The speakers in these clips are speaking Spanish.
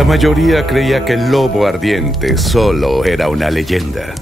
La mayoría creía que el lobo ardiente solo era una leyenda.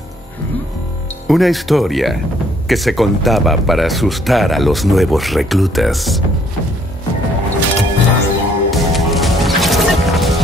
Una historia que se contaba para asustar a los nuevos reclutas.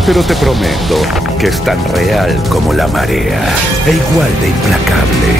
Pero te prometo que es tan real como la marea e igual de implacable.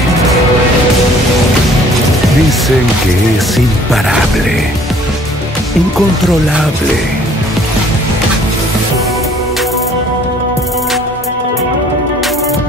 Dicen que es imparable, incontrolable.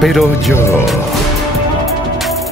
Pero yo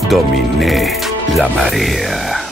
dominé la marea.